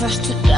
rush to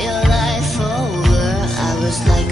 your life over. I was like.